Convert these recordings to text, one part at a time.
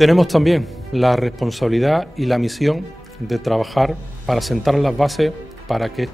Tenemos también la responsabilidad y la misión de trabajar para sentar las bases para que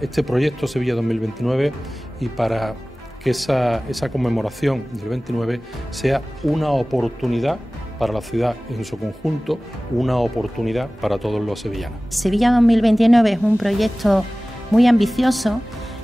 este proyecto Sevilla 2029 y para que esa conmemoración del 29 sea una oportunidad para la ciudad en su conjunto, una oportunidad para todos los sevillanos. Sevilla 2029 es un proyecto muy ambicioso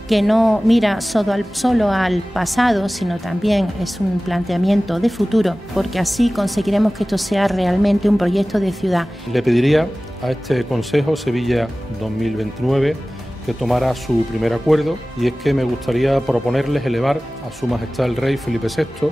que no mira solo al, pasado, sino también es un planteamiento de futuro, porque así conseguiremos que esto sea realmente un proyecto de ciudad. Le pediría a este Consejo Sevilla 2029 que tomara su primer acuerdo y es que me gustaría proponerles elevar a Su Majestad el Rey Felipe VI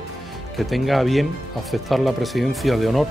que tenga bien aceptar la presidencia de honor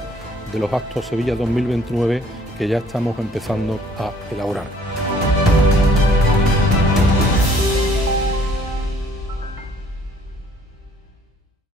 de los actos Sevilla 2029 que ya estamos empezando a elaborar.